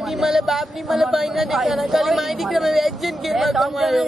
ની મળે બાપ નહીં મળે ભાઈ ના દેખાના ખાલી મારી દીકરા મેં જણ ઘેરમાં કમાયો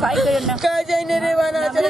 કાંઈ જઈને રહેવાના છે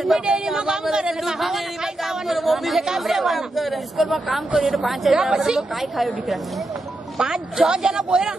કામ કરે સ્કૂલમાં કામ કર્યું પાંચ હજાર કાંઈ ખાયો દીકરા પાંચ છ જણા બોયરા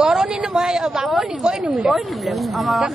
વરોની ને બાપોની કોઈ નહીં મળે. કોઈ નહીં મળે.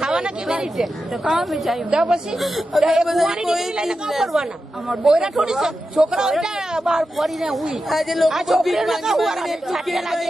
ખાવાના કેવી રીતે? તો કામ અમે જાય તો પછી કુંવારી દીકરી લઈને કામ કરવાના બોયરા થોડી છે. છોકરાઓ ત્યાં બહાર ફરીને હુઈ? આજે લોકો.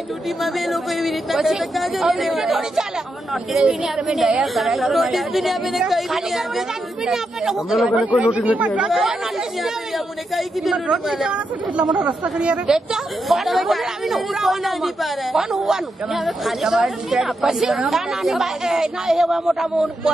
ડ્યુટીમાં બે લોકો એવી રીતના પછી થોડી? ચાલે. નોટિસ બી ને દયા કરાય. લોકોને કોઈ નોટિસ નથી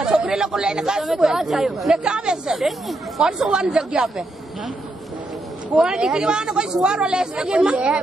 છોકરી લોકો લઈને કોણ સુવાની જગ્યા આપે. કુંવારી દીકરી વાળાને કોઈ સુવારો લેશે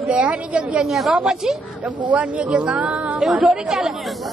બે ની જગ્યા ની તો પછી? તો ફુવાની જગ્યા કામ એવું થોડી ચાલે.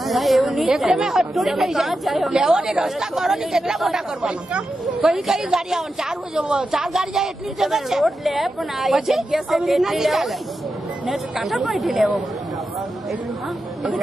એટલે મેં હથોડી થઈ જાય. લેવો ને રસ્તા કરો ને કેટલા મોટા કરવાના? કઈ કઈ ગાડી આવે ચાર ચાર ગાડી જાય એટલી જગ્યા છે. રોડ લે પણ આ જગ્યા છે. ને કાંઠા લેવો?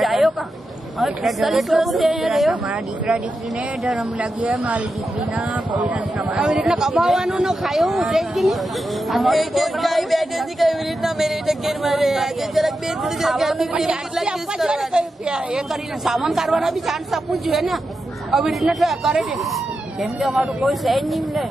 જાયો કા? મારા દીકરા દીકરીને ધર્મ લાગ્યો મારી દીકરીના કોઈના આવી રીતના કમાવાનું ન ખાયું તે જ નહીં. એક એક ગાય બે ડેસી એવી રીતના મેં રીતે ઘેરમાં રહે. આજે જરાક બે કરવાના? એ કરીને સામાન કાઢવાના બી ચાન્સ આપવું જોઈએ ને આવી રીતના કરે છે કેમ કે અમારું કોઈ સહેજ નહીં ને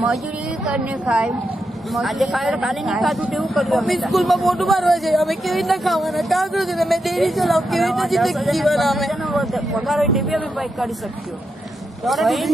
મજૂરી કરીને ખાય આજે કાલે નહીં ખાધું તેવું કર્યું અમે. સ્કૂલમાં મોટું હોય છે અમે કેવી રીતના ખાવાના? કાં છે છું મેં ડેરી ચલાવ કેવી રીતે જીવવાના અમે? પગાર હોય તે બી અમે બાઈક કાઢી શકીએ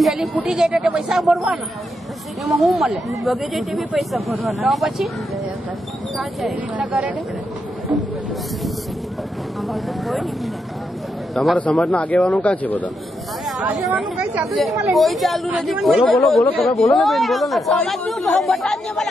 થેલી ફૂટી જાય તો પૈસા ભરવાના. એમાં હું મળે? બગી જાય તે બી પૈસા ભરવાના. પછી? કાં જાય? રીતના કરે છે અમારે તો કોઈ નહીં મળે. તમારા સમાજના આગેવાનો ક્યાં છે બધા? કોઈ ચાલુ નથી બોલો બોલો બોલો તમે બોલો ને બેન બોલો ને.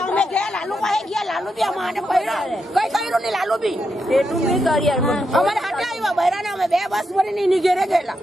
અમે ગયા લાલુ પાસે ગયા લાલુ બી અમારે કઈ કર્યું નહીં લાલુ બી? પેટું બી કરી અમારે હાથે આવ્યા બહેરા અમે બે બસ ભરીને એની ઘેરે ગયેલા.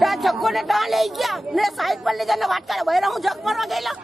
ત્યાં ચક્કો ને ત્યાં લઈ ગયા ને સાઈડ પર લઈ જઈને વાત કરે બહેરા હું જગ મારવા ગયેલા.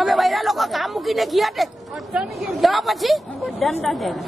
અમે બહેરા લોકો કામ મૂકીને ગયા તે તો પછી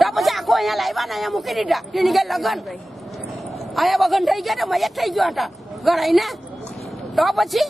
તો પછી આખો અહીંયા લાવ્યા ને અહીંયા મૂકી દીધા એની લગન. અહીંયા વગન થઈ ગયા ને મયત થઈ ગયો હતા. ગણાઈને તો પછી?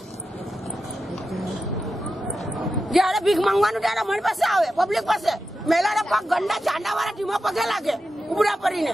જયારે ભીખ માંગવાનું ત્યારે મારી પાસે આવે પબ્લિક પાસે. મેલાના પગ ગંડા ચાંડા વાળા ટીમો પગે લાગે ઉપડા પડીને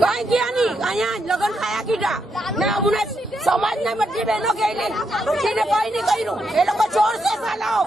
કઈ ગયા નહીં. અહીંયા લગન ખાયા કીધા. ને અમને સમાજ ને બધી બહેનો ગયેલી એને કઈ નહીં કર્યું. એ લોકો ચોર છે સાલાઓ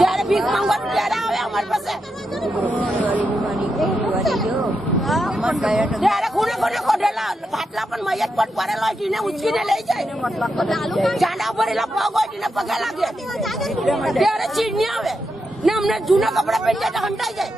જયારે ભીખ માંગવાનું ત્યારે આવે અમારી પાસે. ખાટલા પણ મયત પણ પડેલો હોય ઉચકીને લઈ જાય. ચાંડા ભરેલા પગ હોય એને પગે લાગે. ત્યારે ચીડ નહીં આવે ને અમને જૂના કપડા પહેરી જાય હંટાઈ જાય.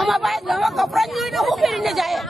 અમારા પાસે નવા કપડા જ નહીં હું પહેરીને જાય?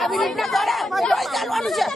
આવી રીતના કરે ચાલવાનું છે.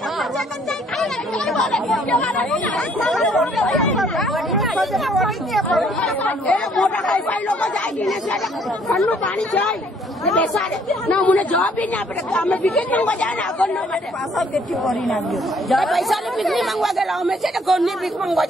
ઠંડુ પાણી જાય ને બેસાડે ના મને જવાબ ને ગયેલા અમે ભીખ માંગવા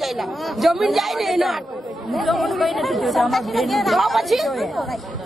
જમીન જાય ને એના. લોકોનું કઈ નથી જોયું અમારું ઘેર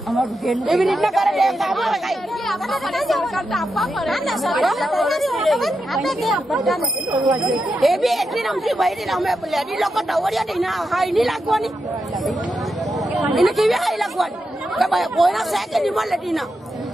અમારું ઘેર એવી રીતના કરે છે એ બી એટલી રમતી ભાઈ રમે લેડી લોકો ટવરિયા ને હાઈ નહીં લાગવાની એને કેવી હાઈ લાગવાની કે ભાઈ પોયરા છે નહીં મળે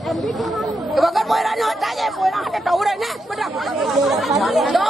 વગર પોયરા ને હતા જાય પોયરા હાથે ટવરે ને બધા તો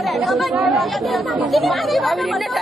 એવી રીતના આવી રીતે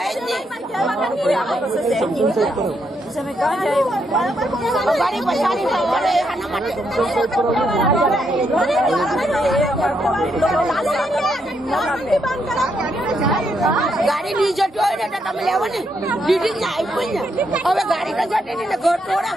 ગાડી નહીં જતી હોય ને તો તમે લેવો ને. દીદી ને આપ્યું ને. હવે ગાડી તો જતી ને ઘર તોડા.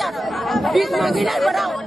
તો ભીખ માંગીને ભરાવો.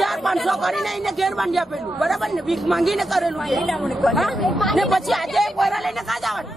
હજાર પાંચસો કરીને એને ઘેર બાંધી આપેલું. બરાબર ને? ભીખ માંગીને કરેલું. ને પછી આજે પોયરા લઈને કા જવાનું.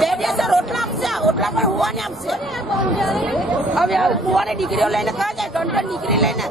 બે દિવસે રોટલા આપશે. રોટલા પણ હોવાને આપશે. હવે કુંવારી દીકરીઓ લઈને કા જાય. ટન ટન દીકરી લઈને.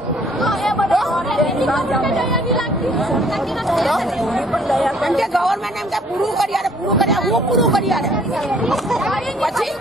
એમ કે ગવર્મેન્ટ એમ કે પૂરું કરી આલે પૂરું કરી હું પૂરું કરી આલે પછી?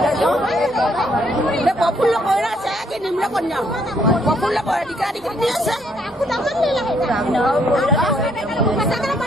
એટલે પ્રફુલ્લ કોયરા છે કે નિમ્ન કન્યા પ્રફુલ્લ કોયરા દીકરા દીકરી ની હશે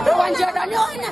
તો વાંચો તો હોય ને?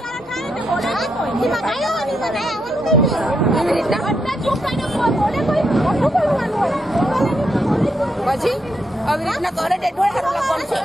એવી રીતના? પછી? આવી રીતના કરે ડેટો લખવાનું છે.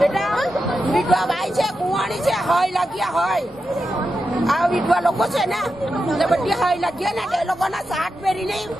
બેટા વિધવા બાઈ છે કુવાણી છે, હય લાગ્યા, હય. આ વિધવા લોકો છે ને તે બધી હાઈ લાગ્યા ને એ લોકોના સાથ પહેરી નહીં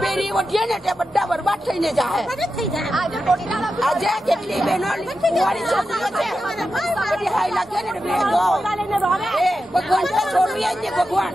પહેરી વટીએ ને તે બધા બરબાદ થઈને જાય આજે કેટલી બહેનો કુંવારી છોકરીઓ છે બધી હાઈ લાગે ને ભગવાન છોડવી જ ને ભગવાન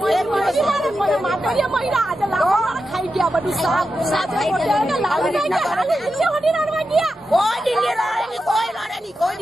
એક દિવસ કોઈ દિલ્હી કોઈ નહીં કોઈ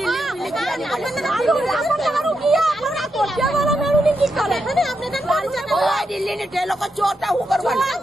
લડે નહીં કોઈ દિલ્હી દિલ્હી કોઈ દિલ્હી ની તે લોકો ચોટા હું કરવાનું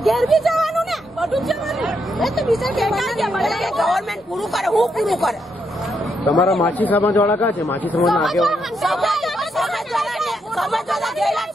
ઘેર બી જવાનું ને બધું જવાનું. એ તો બીજા એટલે ગવર્નમેન્ટ પૂરું કરે હું પૂરું કરે? તમારા માછી સમાજ વાળા કા છે માછી સમાજ ના આગે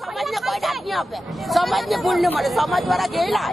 સમાજ ને કોઈ નહીં આપે. સમાજને ભૂલ નહીં મળે સમાજવાળા ગયેલા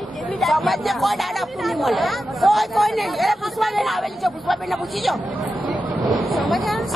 સમાજને કોઈ દાદ આપવું નહીં મળે. કોઈ કોઈ નહીં. એ પુષ્પાબેન આવેલી છે પુષ્પાબેન પૂછી જો.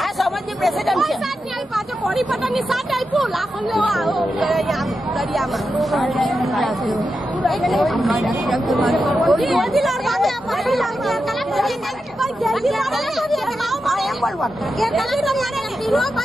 આ સમાજની પ્રેસિડન્ટ છે. પાછો કોરી પતંગની સાથે આપ્યું લાખો દરિયામાં. એમ બોલવાનું. હવે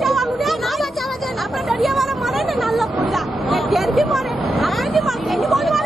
કરવાનું હું ક્યાં રહેવાનું હવે કોણ આપે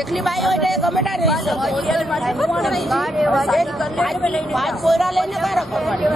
એકલી બાઈ હોય તો ગમે ત્યાં રહી શકે. પાંચ કોયરા લઈને ક્યાં રખડવાનું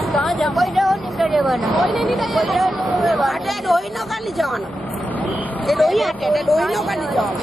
માટે ડોહી નો કાઢી જવાનો. એ ડોહી હાટે એટલે ડોહી નો કાઢી જવાનો.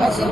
પછી?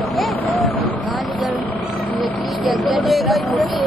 એટલી જગ્યા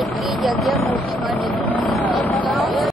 એટલી જગ્યા મોટી